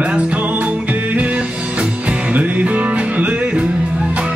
get later and later.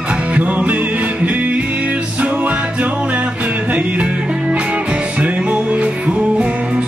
I come in here so I don't have to hate her. Same old fools,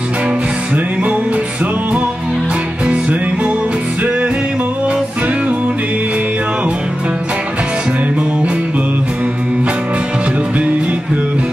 same old song, same old, same old blue neon, same old buzz. Just because.